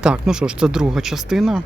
Так, ну що ж, це друга частина.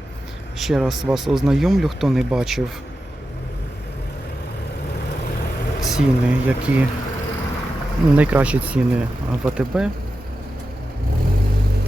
Ще раз вас ознайомлю, хто не бачив ціни, які ну, найкращі ціни в АТБ.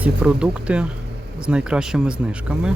Ці продукти з найкращими знижками.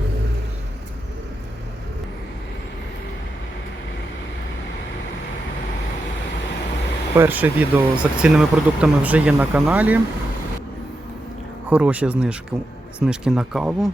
Перше відео з акційними продуктами вже є на каналі. Хороші знижки, знижки на каву,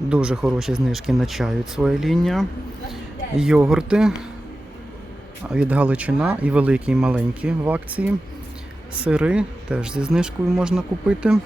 дуже хороші знижки на чай від своєї лінії, йогурти від Галичина і великі, і маленькі в акції. Сири теж зі знижкою можна купити.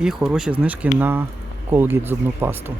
І хороші знижки на Colgate зубну пасту.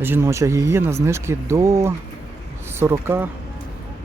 Жіноча гігієна знижки до 40,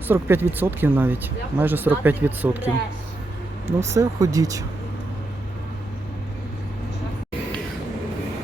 45% навіть, майже 45%. Ну все, ходіть.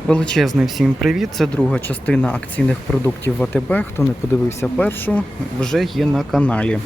Величезний всім привіт! Це друга частина акційних продуктів в АТБ. Хто не подивився першу, вже є на каналі.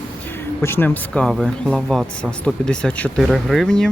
Почнемо з кави. Лаваца 154 гривні,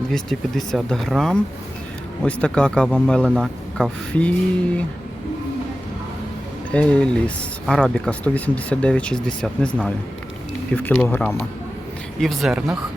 250 грам. Ось така кава мелена кафі. Еліс. Арабіка 189,60, не знаю. Пів кілограма. І в зернах.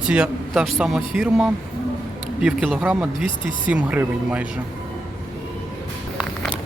Ця та ж сама фірма. Пів кілограма 207 гривень майже.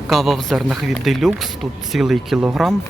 Кава в зернах від Deluxe, тут цілий кілограм.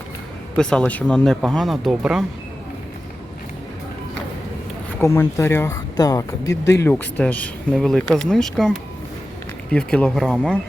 Писала, що вона непогана, добра. В коментарях. Так, від Deluxe теж невелика знижка. Пів кілограма.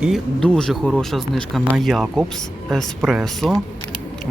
І дуже хороша знижка на Якобс Еспресо.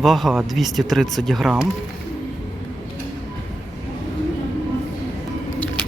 Вага 230 грам.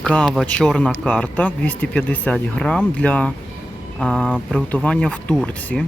Кава чорна карта 250 грам для а, приготування в Турці.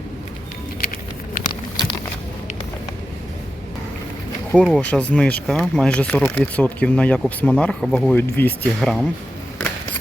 Хороша знижка, майже 40% на Якобс Монарх вагою 200 грам.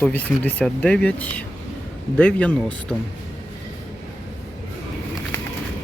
189,90.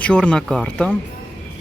Чорна карта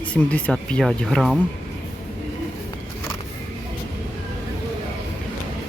75 грам.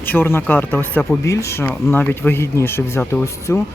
Чорна карта ось ця побільша, навіть вигідніше взяти ось цю.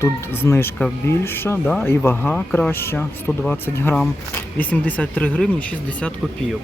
Тут знижка більша, да, і вага краща, 120 грам, 83 гривні 60 копійок.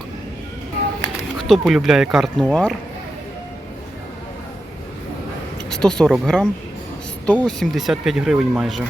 Хто полюбляє карт нуар? 140 грам, 175 гривень майже.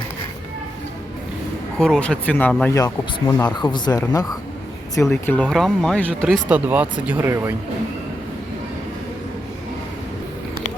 Хороша ціна на Якобс Монарх в зернах. Цілий кілограм майже 320 гривень.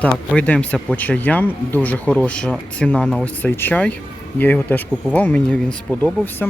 Так, пройдемося по чаям. Дуже хороша ціна на ось цей чай. Я його теж купував, мені він сподобався.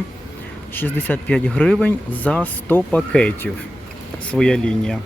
65 гривень за 100 пакетів. Своя лінія.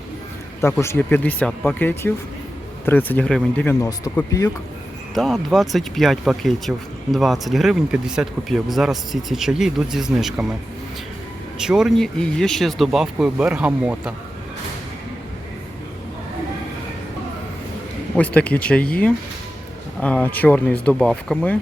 Також є 50 пакетів, 30 гривень 90 копійок. Та 25 пакетів, 20 гривень 50 копійок. Зараз всі ці чаї йдуть зі знижками. Чорні і є ще з добавкою бергамота. Ось такі чаї. Чорний з добавками.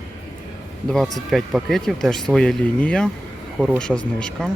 25 пакетів, теж своя лінія. Хороша знижка.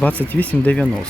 «28,90».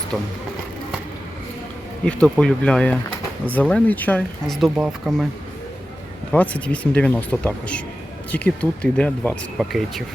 І хто полюбляє зелений чай з добавками, 28,90 також. Тільки тут йде 20 пакетів.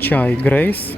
Чай Грейс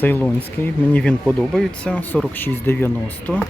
цейлонський. Мені він подобається. 46,90,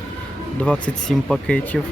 27 пакетів.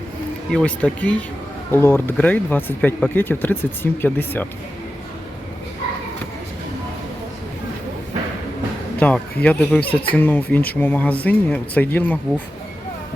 І ось такий Lord Grey 25 пакетів 37,50. Так, я дивився ціну в іншому магазині. Цей ділмах був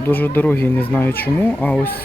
дуже дорогий, не знаю чому. А ось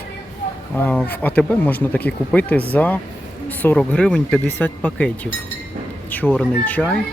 а, в АТБ можна такий купити за 40 гривень 50 пакетів. Чорний чай.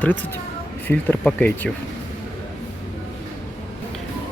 30 фільтр пакетів.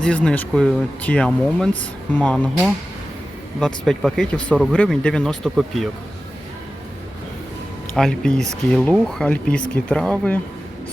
Зі знижкою Tia Moments Mango 25 пакетів 40 гривень 90 копійок. Альпійський луг, альпійські трави,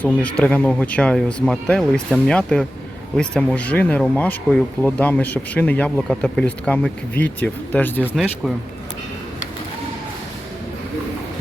суміш трав'яного чаю з мате, листям м'яти, листям ожини, ромашкою, плодами шипшини, яблука та пелюстками квітів. Теж зі знижкою.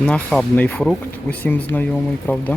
Нахабний фрукт, усім знайомий, правда?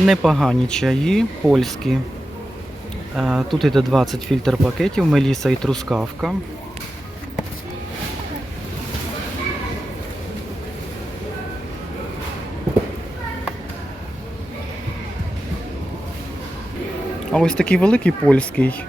Непогані чаї, польські. Е, Тут іде 20 фільтр пакетів, меліса і трускавка. А ось такий великий польський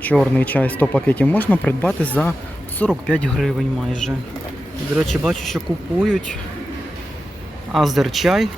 чорний чай 100 пакетів можна придбати за 45 гривень майже. До речі, бачу, що купують Азерчай.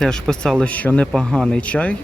Теж писали, що непоганий чай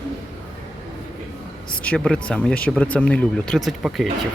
з чебрецем. Я чебрецем не люблю. 30 пакетів.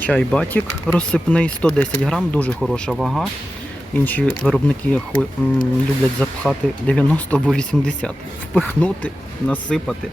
Чай батік розсипний 110 грам, дуже хороша вага. Інші виробники люблять запхати 90 або 80, впихнути, насипати.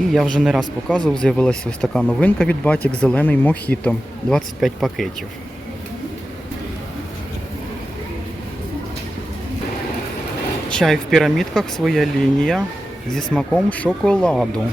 І я вже не раз показував, з'явилася ось така новинка від Батік зелений мохіто 25 пакетів. Чай в пірамідках своя лінія зі смаком шоколаду.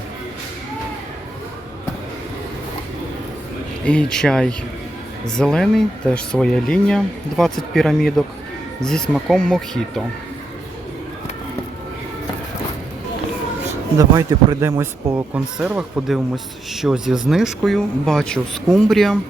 І чай зелений, теж своя лінія, 20 пірамідок зі смаком мохіто. Давайте пройдемось по консервах, подивимось, що зі знижкою. Бачу скумбрія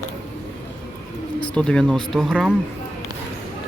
190 грам.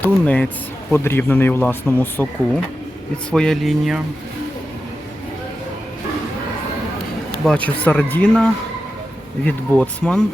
Тунець подрібнений у власному соку від своя лінія. Бачу сардіна від боцман.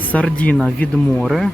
Сардіна від море.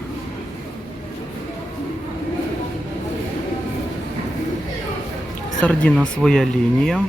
Сардіна своя лінія.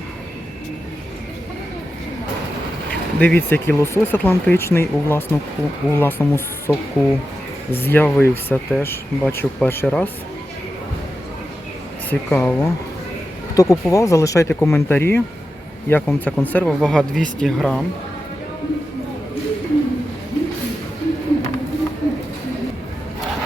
Дивіться, який лосось атлантичний у, власному, у власному соку з'явився теж. Бачу перший раз. Цікаво. Хто купував, залишайте коментарі. Як вам ця консерва? Вага 200 грам.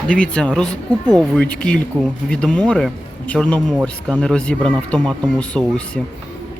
Дивіться, розкуповують кільку від море, чорноморська, не розібрана в томатному соусі.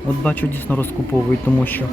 От бачу, дійсно розкуповують, тому що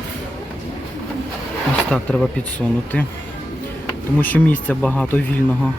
ось так треба підсунути. Тому що місця багато вільного.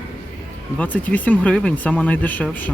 28 гривень, сама найдешевша.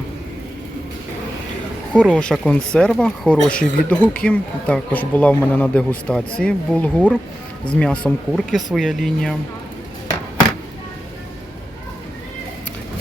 Хороша консерва, хороші відгуки. Також була в мене на дегустації булгур з м'ясом курки своя лінія.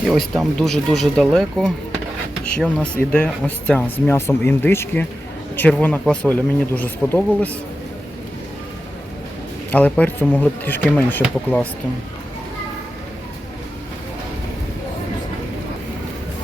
І ось там дуже-дуже далеко ще в нас іде ось ця з м'ясом індички. Червона квасоля мені дуже сподобалась. Але перцю могли б трішки менше покласти.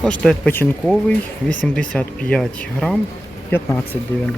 Паштет печінковий 85 грам 15,90.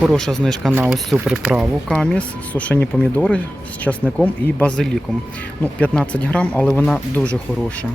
Хороша знижка на ось цю приправу каміс, сушені помідори з часником і базиліком. Ну, 15 грам, але вона дуже хороша.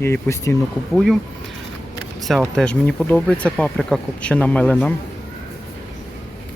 Я її постійно купую. Ця теж мені подобається. Паприка копчена мелена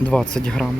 20 грам.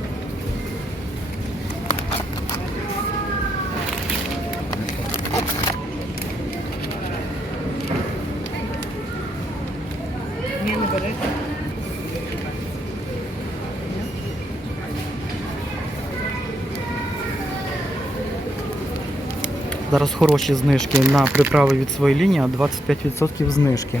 Зараз хороші знижки на приправи від своєї лінії, 25% знижки.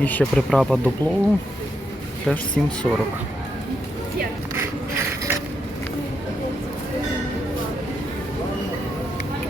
І ще приправа до плову, теж 7,40.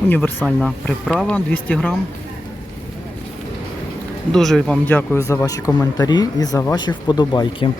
Універсальна приправа 200 грам. Дуже вам дякую за ваші коментарі і за ваші вподобайки.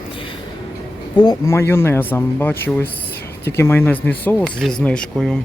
По майонезам бачу ось тільки майонезний соус зі знижкою.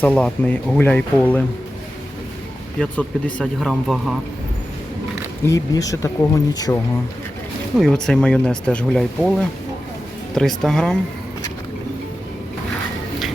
Салатний гуляй поле. 550 грам вага. І більше такого нічого. Ну і оцей майонез теж гуляй поле. 300 грам.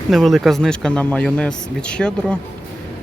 Невелика знижка на майонез від щедро.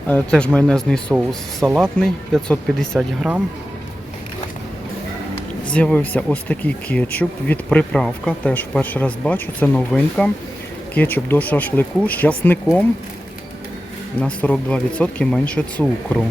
Е, Теж майонезний соус салатний 550 грам. З'явився ось такий кетчуп від приправка. Теж в перший раз бачу, це новинка. Кетчуп до шашлику з часником на 42% менше цукру.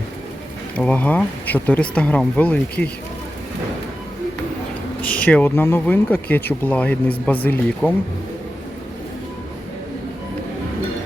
Вага 400 грам, великий. Ще одна новинка, кетчуп лагідний з базиліком.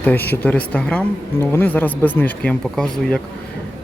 Теж 400 грам. Ну вони зараз без знижки, я вам показую як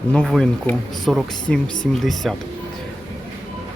новинку 47,70.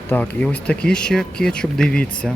Так, і ось такий ще кетчуп, дивіться.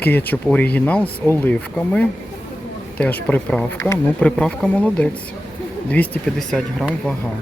Кетчуп оригінал з оливками. Теж приправка. Ну, приправка молодець. 250 грам вага.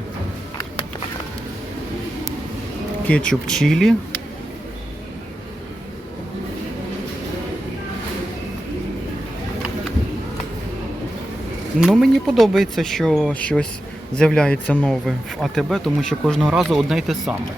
Кетчуп чилі. Ну, мені подобається, що щось з'являється нове в АТБ, тому що кожного разу одне й те саме.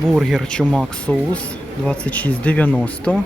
Бургер чумак соус 26,90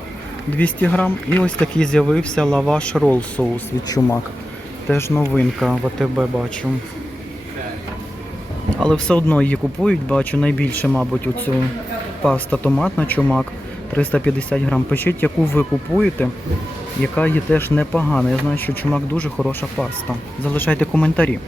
200 грам. І ось такий з'явився лаваш рол соус від чумак. Теж новинка в АТБ бачу. Але все одно її купують, бачу найбільше, мабуть, оцю паста томатна чумак 350 грам. Пишіть, яку ви купуєте, яка є теж непогана. Я знаю, що чумак дуже хороша паста. Залишайте коментарі.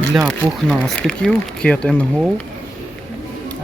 Для пухнастиків Cat Go.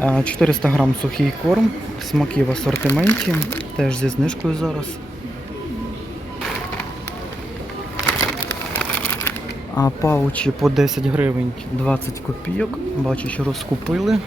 Е, 400 грам сухий корм, смаки в асортименті, теж зі знижкою зараз. А паучі по 10 гривень 20 копійок. Бачу, що розкупили.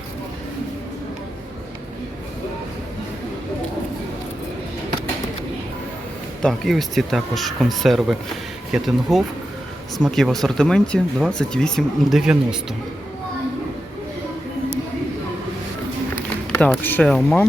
Так, і ось ці також консерви Кетенгов. Смаки в асортименті 28,90. Так, шелма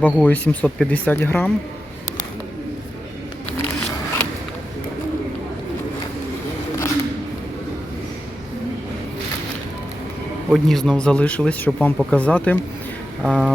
вагою 750 грам. Одні знов залишились, щоб вам показати.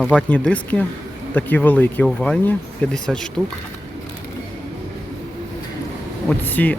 Ватні диски, такі великі, овальні, 50 штук. Оці,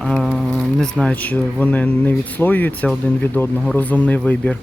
не знаю, чи вони не відслоюються один від одного, розумний вибір.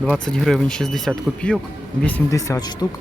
20 гривень 60 копійок, 80 штук.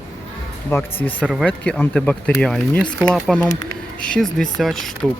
В акції серветки антибактеріальні з клапаном 60 штук.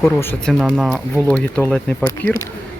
Хороша ціна на вологий туалетний папір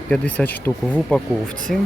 50 штук в упаковці.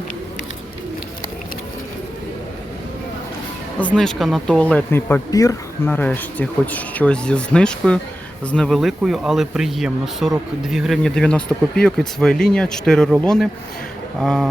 Знижка на туалетний папір. Нарешті, хоч щось зі знижкою, з невеликою, але приємно. 42 гривні 90 копійок від своєї лінії, 4 рулони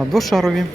двошарові.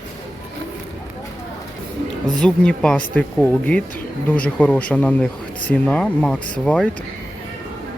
Зубні пасти Colgate. Дуже хороша на них ціна. Max White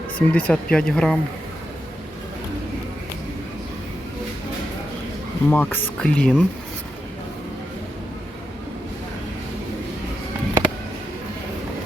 75 грам. Max Clean.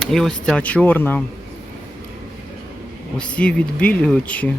І ось ця чорна. Усі відбілюючі.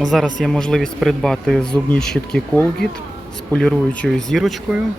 Зараз є можливість придбати зубні щітки Colgate з поліруючою зірочкою.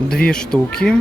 Дві штуки.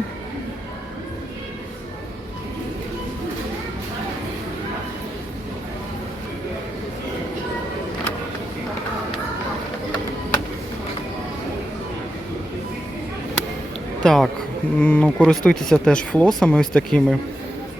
Так, ну користуйтеся теж флосами ось такими,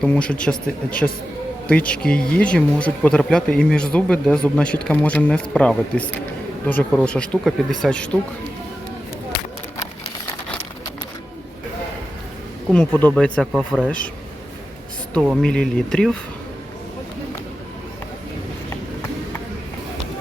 тому що части, частички їжі можуть потрапляти і між зуби, де зубна щітка може не справитись. Дуже хороша штука, 50 штук. Кому подобається Aquafresh 100 мл.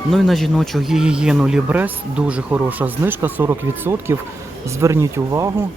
Ну і на жіночу гігієну Лібрес дуже хороша знижка, 40%. Зверніть увагу.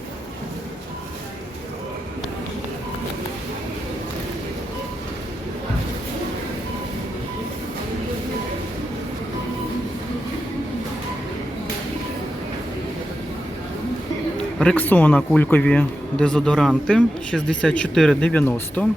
Рексона кулькові дезодоранти 64,90.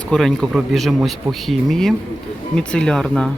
Скоренько пробіжимось по хімії. Міцелярна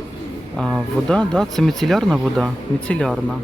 вода, да? це міцелярна вода? Міцелярна.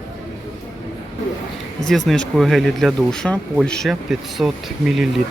Зі знижкою гелі для душа Польща 500 мл.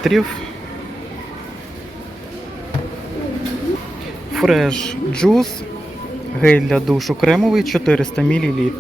Fresh Juice. Гель для душу кремовий 400 мл.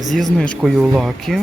Зі знижкою лаки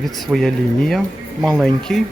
від своя лінія. Маленький.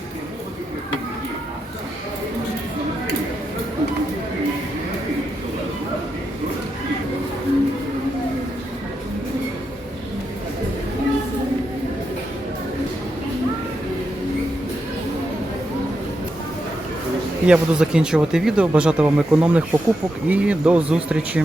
Я буду закінчувати відео, бажати вам економних покупок і до зустрічі